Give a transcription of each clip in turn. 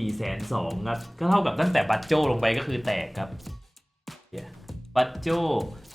4 0 0 0 0ครับก็เท่ากับตั้งแต่บัตโจลงไปก็คือแตกครับบัตโจ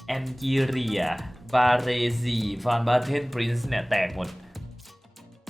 แอนกิเรีย บาเรซีฟานบาเทนปรินซ์เนี่ยแตกหมด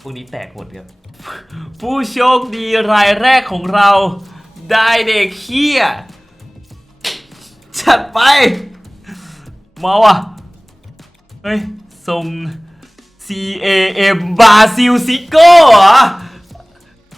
พวกนี้แตกหมดครับ ผู้โชคดีรายแรกของเรา ได้เด็กเฮียจัดไป มาว่ะเฮ้ยทรง C A M บาซิลซิโก้เหรอ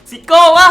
ซิโก้วะ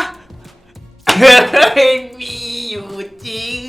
มีอยู่จริง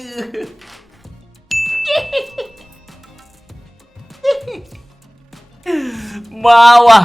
มาว่ะ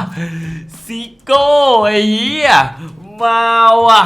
ซิโก้ไอ้เหี้ยมาว่ะ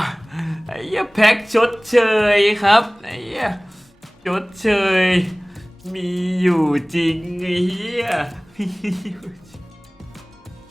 ไอ้เหี้ยแพ็คชดเชยครับไอ้เหี้ยชดเชย มีอยู่จริงไอ้เหี้ยมีอยู่จริง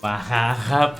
มาครับ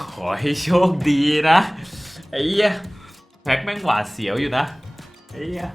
ขอให้โชคดีนะไอ้เหี้ย แพ็คแม่งหวาดเสียวอยู่นะไอ้เหี้ย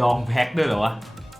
ดองแพ็คด้วยเหรอวะ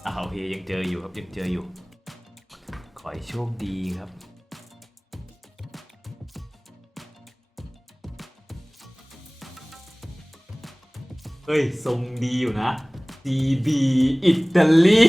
อ่าโอเคยังเจออยู่ครับยังเจออยู่ ขอให้โชคดีครับ เฮ้ย ทรงดีอยู่นะ CB อิตาลี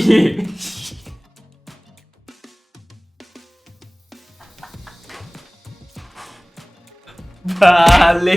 เล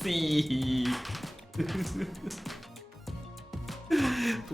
ซีเอ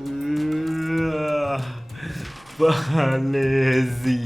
อบาเลซี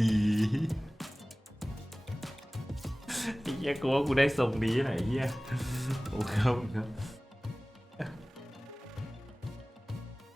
ไอ้เหี้ยกูว่ากูได้ทรงนี้หน่อยเหี้ยโอ้ครับครับ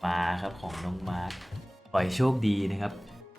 มาครับของน้องมาร์คขอให้โชคดีนะครับ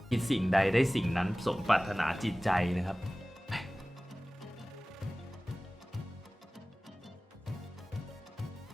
คิดสิ่งใดได้สิ่งนั้นสมปรารถนาจิตใจนะครับ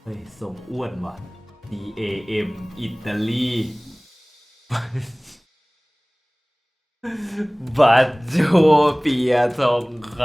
เฮ้ยทรงอ้วนว่ะ D A M อิตาลีบัตโจเปียทองค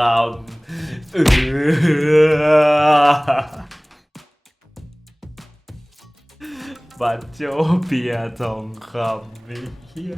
ำเออบัตโจเปียทองคำไม่เฮีย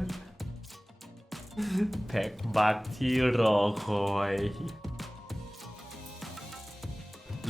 แพ็กบักที่รอคอย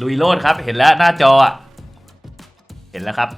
ลุยโลดครับเห็นแล้วหน้าจออะ เห็นแล้วครับ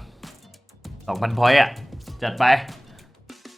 2,000พอยต์อะ จัดไป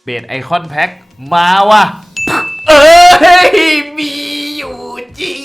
เบสไอคอนแพ็คมาว่ะ เอ้ย มีอยู่จริง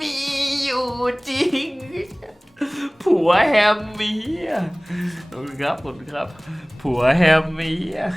มีอยู่จริง ผัวแฮมเมีอะขอบคุณครับขอบคุณครับ ผัวแฮมเมีอะ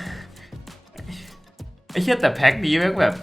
ไอ้เหี้ยแต่แพ็คนี้แม่งแบบ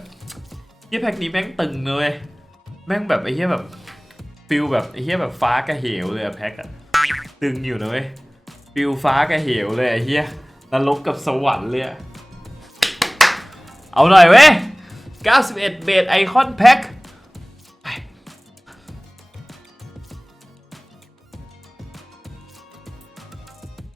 เหี้ยแพ็คนี้แม่งตึงเลยแม่งแบบไอ้เหี้ยแบบฟิลแบบไอ้เหี้ยแบบฟ้ากระเหวเลยอะแพ็คอะตึงอยู่นะเว้ย ฟิลฟ้ากระเหวเลยไอ้เหี้ยนรกกับสวรรค์เลยอะเอาหน่อยเว้ย 91 เบสไอคอนแพ็ค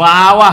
มาว่ะ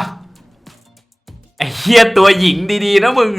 ไอ้เฮียตัวหญิงดีๆนะมึง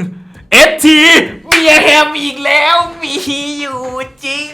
เอทีเมียแฮมอีกแล้ว มีอยู่จริง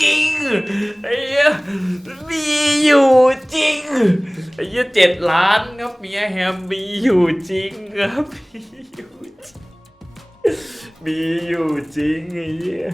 จริงไอ้เหี้ยมีอยู่จริงไอ้เหี้ยเจ็ดล้านครับเมียแฮมมีอยู่จริงครับมีอยู่จริงมีอยู่จริงไอ้เหี้ย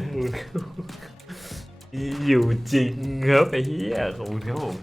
มีอยู่จริงครับไอ้เหี้ยขอบคุณครับผม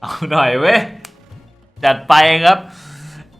เอาหน่อยเว้ยจัดไปครับ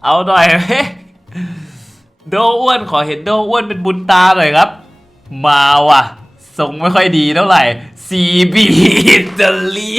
เอาหน่อยเว้ย โดอ้วนขอเห็นโดอ้วนเป็นบุญตาหน่อยครับ มาว่ะทรงไม่ค่อยดีเท่าไหร่ CB อิตาลี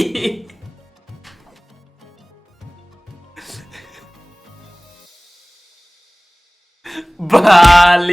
บาเล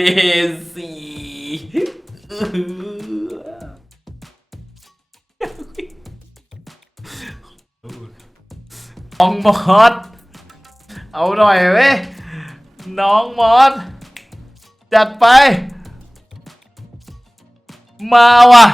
ซีน้องมอส เอาหน่อยเว้ย น้องมอส จัดไป มาว่ะ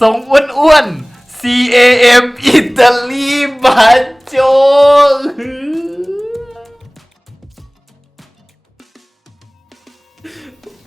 ทรงอ้วนๆ C A M อิตาลีบาโจ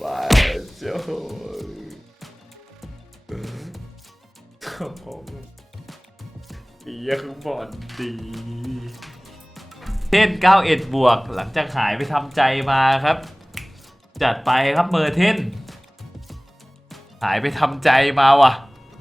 บาโจครับผมยังบอดดีเท่น91 บวกหลังจากหายไปทำใจมาครับ จัดไปครับเมอร์เทนหายไปทำใจมาว่ะ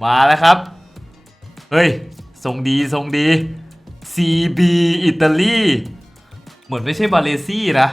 มาแล้วครับ เฮ้ย ทรงดีทรงดี CB อิตาลีเหมือนไม่ใช่บาเลซี่นะ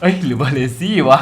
เอ้ย หรือบาเลซี่วะ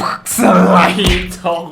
ปักสไลด์ทอง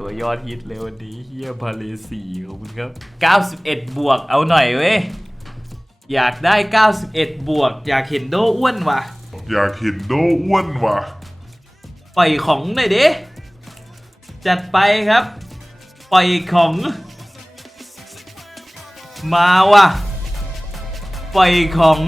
ตัวยอดฮิตเลยวันนี้เฮียบาเลสีขอบคุณครับ 91 บวกเอาหน่อยเว้ย อยากได้ 91 บวก อยากเห็นโดอ้วนว่ะ อยากเห็นโดอ้วนว่ะ ปล่อยของหน่อยดิ จัดไปครับ ปล่อยของ มาว่ะ ปล่อยของ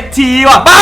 ST ว่ะ ไป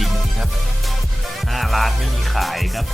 จริงครับห้าล้านไม่มีขายครับ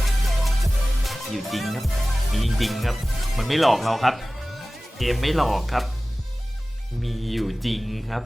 อยู่จริงครับ มีจริงครับ มันไม่หลอกเราครับ เกมไม่หลอกครับ มีอยู่จริงครับ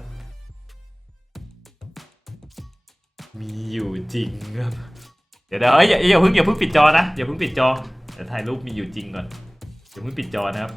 มีอยู่จริงครับ เดี๋ยวเดี๋ยวอยอย่าอย่าเพิ่งอย่าเพิ่งปิดจอนะอย่าเพิ่งปิดจอเดี๋ยวถ่ายรูปมีอยู่จริงก่อนอย่าเพิ่งปิดจอนะครับ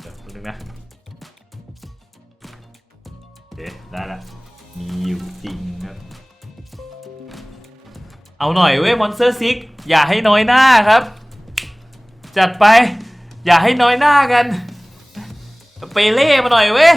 เดี๋ยวคนนึงนะ โอเคได้ละมีอยู่จริงครับ เอาหน่อยเว้ยมอนสเตอร์ซิกอย่าให้น้อยหน้าครับ จัดไป อย่าให้น้อยหน้ากัน เปเล่มาหน่อยเว้ย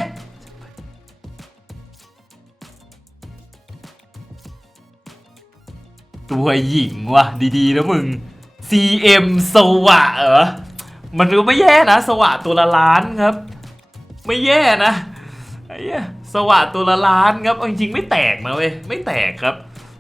ตัวหญิงว่ะ ดีๆนะมึง CM สวะเหรอ มันก็ไม่แย่นะ สวะตัวละล้านครับ ไม่แย่นะไอ้เหี้ย สวะตัวละล้านครับเอาจริงๆไม่แตกนะเว้ยไม่แตกครับ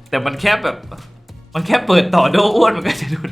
แต่มันแค่แบบ มันแค่เปิดต่อโดอ้วนมันก็จะดูด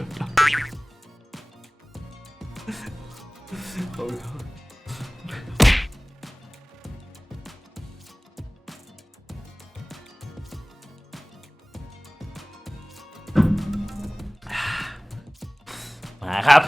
มาครับ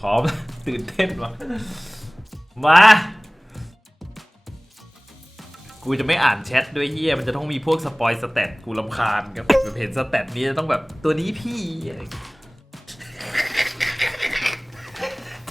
พร้อมตื่นเต้นวะมา กูจะไม่อ่านแชทด้วยเฮียมันจะต้องมีพวกสปอยสแตทกูลำคาญครับแบบเห็นสแตทนี้จะต้องแบบตัวนี้พี่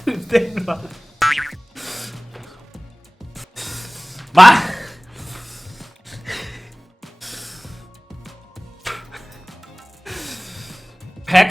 ตื่นเต้นวะมาแพ็ค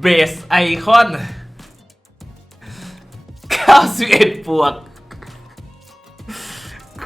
เบสไอคอน91บวก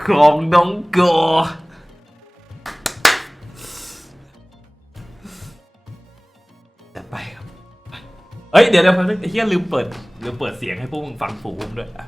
ของน้องโกจัดไปครับไปเอ้ย เดี๋ยวเดี๋ยวผมนึกไอ้เฮียลืมเปิดลืมเปิดเสียงให้พวกมึงฟังฝูงด้วยอะ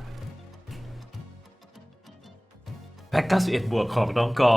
แพ็ก91 บวกของน้องกอ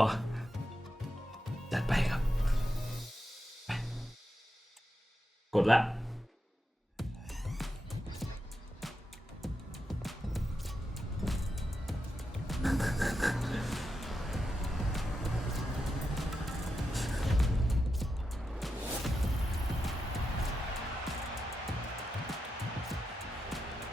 จัดไปครับ กดละ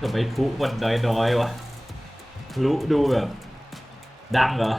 ทำไมพุมันน้อยๆวะพลุดูแบบ ดังเหรอ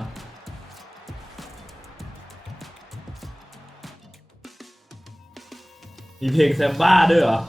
มีเพลงแซมบ้าด้วยเหรอ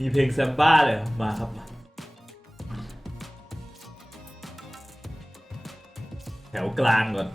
มีเพลงแซมบ้าเลยมาครับมาแถวกลางก่อน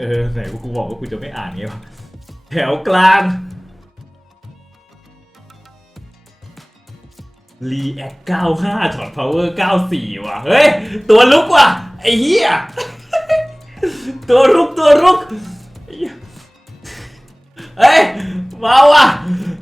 เออไหนว่ากูบอกว่ากูจะไม่อ่านไงวะ แถวกลาง รีแอค95ช็อตพาวเวอร์94 ว่ะ เฮ้ย ตัวลุกว่ะ ไอ้เหี้ย ตัวลุกตัวลุกไอ้ยเฮ้ย มาว่ะ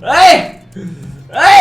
เฮ้ย เฮ้ย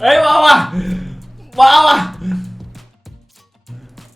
เฮ้ย มาว่ะ มาว่ะ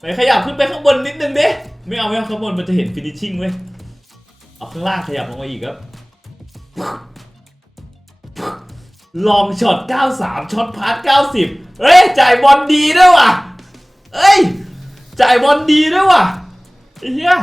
ไปขยับขึ้นไปข้างบนนิดนึงดิ ไม่เอาไม่เอาข้างบนมันจะเห็นฟินิชชิ่งเว้ย เอาข้างล่างขยับลงมาอีกครับ ลองช็อต 93 ช็อตพาร์ท90 เฮ้ย จ่ายบอลดีด้วยว่ะเฮ้ย จ่ายบอลดีด้วยว่ะเหี้ย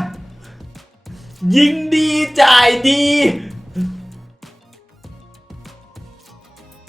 ยิงดีจ่ายดี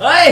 เฮ้ย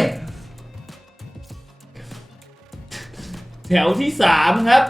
แถวที่สามครับ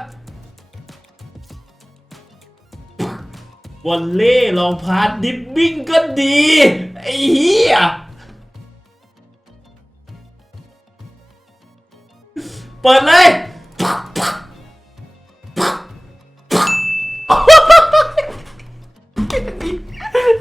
วอลเล่ลองพาสดิฟบิ้งก็ดี ไอ้เหี้ย เปิดเลย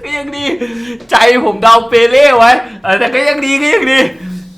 ก็ยังดี ใจผมเดาเปเล่ไว้เออแต่ก็ยังดีก็ยังดี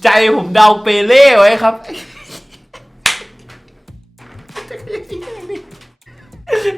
ใจผมเดาเปเล่ไว้ครับ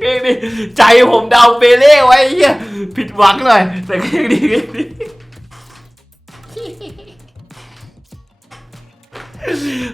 ก็ยังดีใจผมเดาเปเล่ไว้เฮียผิดหวังหน่อยแต่ก็ยังดีก็ยังดี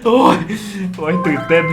โอ้ยโอ้ยตื่นเต้น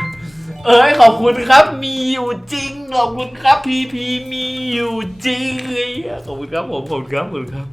เอ้ยขอบคุณครับ มีอยู่จริงขอบคุณครับพีพีมีอยู่จริงเฮ้ยขอบคุณครับผมขอบคุณครับขอบคุณครับ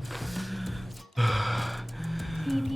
PP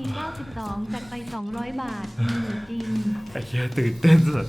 92จัดไป 200 บาทมีอยู่จริง ไอ้เหี้ยตื่นเต้นสุด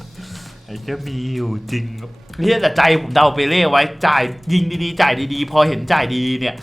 ไอ้เหี้ยมีอยู่จริงครับเฮียแต่ใจผมเดาไปเล่ไว้จ่ายยิงดีๆ จ่ายดีๆ พอเห็นจ่ายดีๆเนี่ย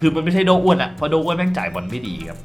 คือมันไม่ใช่โดอ้วนอะเพราะโดอ้วนแม่งจ่ายบอลไม่ดีครับ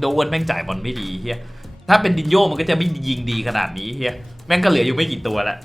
โดอ้วนแม่งจ่ายบอลไม่ดีเฮีย ถ้าเป็นดินโยมันก็จะไม่ยิงดีขนาดนี้เฮียแม่งก็เหลืออยู่ไม่กี่ตัวละ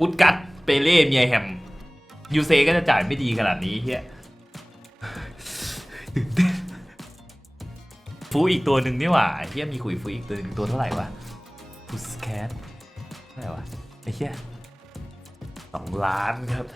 อุดกัดเปเล่เมียแฮมยูเซก็จะจ่ายไม่ดีขนาดนี้เฮียฟูอีกตัวหนึ่งนี่หว่าเฮียมีขุยฟูอีกตัวหนึ่งตัวเท่าไหร่วะพุสแคทเท่าไหร่วะไอ้เหี้ยสองล้านครับ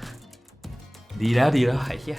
ดีแล้วดีแล้วไอ้เหี้ย